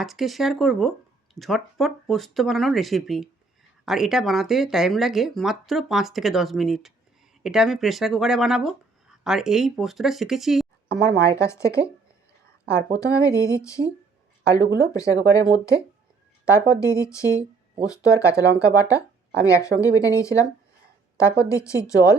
আজকে শেয়ার করব ঝটপট পোস্ত বানানোর রেসিপি আর এটা বানাতে টাইম লাগে মাত্র পাঁচ থেকে দশ মিনিট। এটা আমি প্রেসার কুকারে বানাবো। আর এই পোস্তটা শিখেছি আমার মায়ের কাছ থেকে। আর প্রথমে আমি দিয়ে দিচ্ছি আলুগুলো প্রেসার কুকারের মধ্যে। তারপর দিয়ে দিচ্ছি পোস্ত আর কাঁচা লঙ্কা বাটা। আমি একসঙ্গেই বেটে নিয়েছিলাম। তারপর দিচ্ছি জল।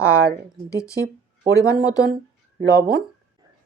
আর দিচ্ছি পরিমাণ মতন লবণ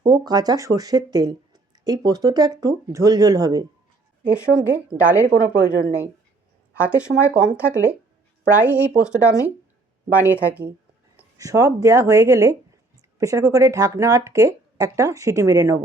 ও কাঁচা সর্ষের তেল। এই পোস্তটা একটু ঝোল ঝোল হবে। এর সঙ্গে ডালের কোনো প্রয়োজন নেই। হাতের সময় কম থাকলে প্রায়ই এই পোস্তটা আমি বানিয়ে থাকি। সব দেয়া হয়ে গেলে প্রেসার কুকারে ঢাকনা আটকে একটা সিটি মেরে নেব।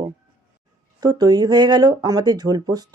তো তৈরি হয়ে গেল আমাদের ঝোল পোস্ত।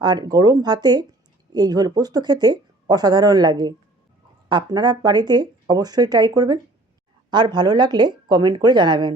আর গরম ভাতে এই ঝোল পোস্ত খেতে অসাধারণ লাগে। আপনারা বাড়িতে অবশ্যই ট্রাই করবেন। আর ভালো লাগলে কমেন্ট করে জানাবেন।